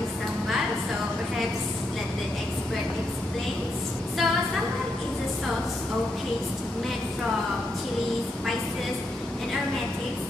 is sambal? So perhaps let the expert explain. So sambal is a sauce or paste made from chilies, spices and aromatics.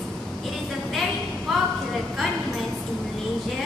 It is a very popular condiment in Malaysia,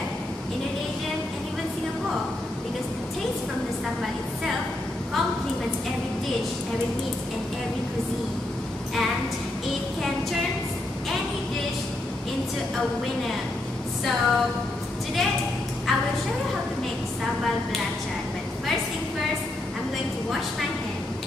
Indonesia and even Singapore because the taste from the sambal itself complements every dish, every meat and every cuisine. And it can turn any dish into a winner. So today I will show you how to make sambal belacan. But first thing first, I'm going to wash my hand.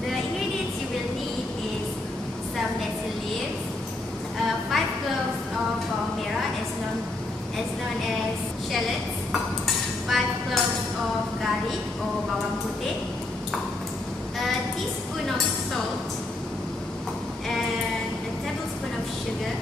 The ingredients you will need is some basil leaves, uh, five cloves of bawang merah as known as known as shallots, five cloves of garlic or bawang putih, a teaspoon of salt, and a tablespoon of sugar,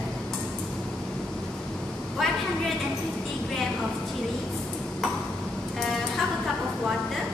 150 gram of chilies, uh, half a cup of water,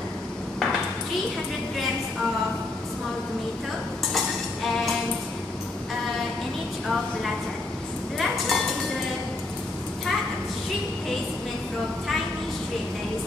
300 grams of small tomato, and uh, an inch of belacan. Belacan is a shrimp from tiny shrimp that is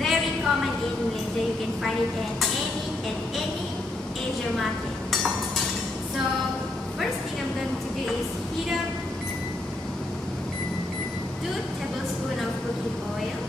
very common in Malaysia. You can find it at any at any Asia market. So first thing I'm going to do is heat up two tablespoons of cooking oil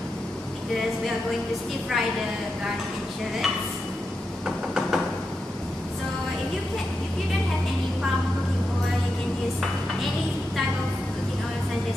because we are going to stir fry the garlic and shallots.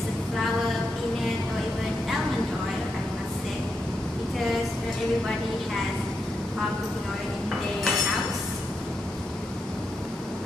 Sunflower, peanut or even almond oil, I must say. Because not everybody has palm cooking oil in their house.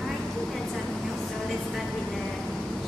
I think that's something else. So let's start with the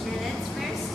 shallots first.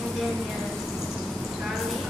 And then the garlic.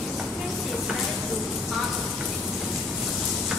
Yes, it's better to pop.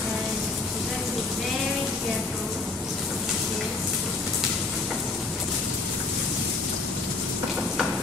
And you got to be very careful with this.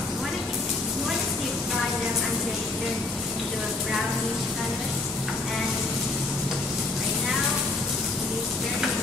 You want to you want to deep fry them turns into a brownish color. And right now, it is turning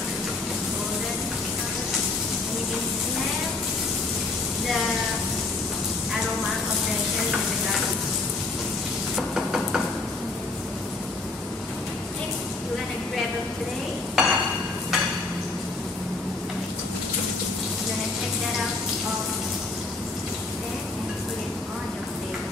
golden color. And you can smell the aroma of the chili and the garlic. Next, you're gonna grab a plate. You're gonna take that out of there and put it on your plate.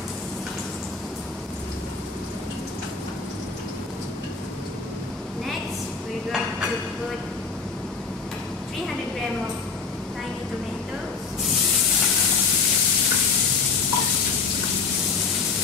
Next, we're going to put 300 gram of tiny tomatoes.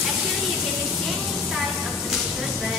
Actually, you can use any size of tomatoes, but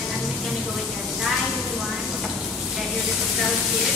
I'm just gonna go with the tiny one that the sprout here.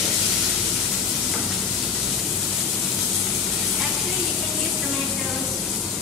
Actually, you can use tomatoes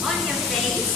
on your face,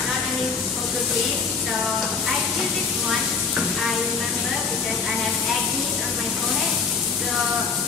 not only for cooking. So I use it once, I remember, because I have acne on my forehead. So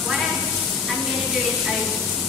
what I, I'm gonna do is I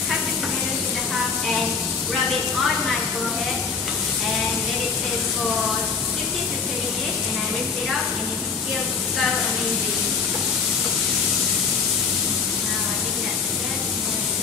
cut the tomatoes into half and rub it on my forehead and let it sit for 15 to 30 minutes and I rinse it out and it feels so amazing. Now I think that's it.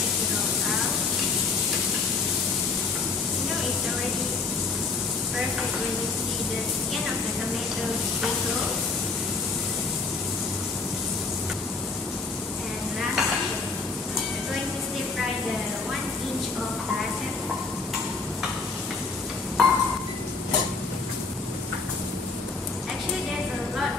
Take it all out. You know it's already perfect when you see the skin of the tomato wrinkle.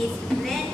is red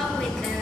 Along with the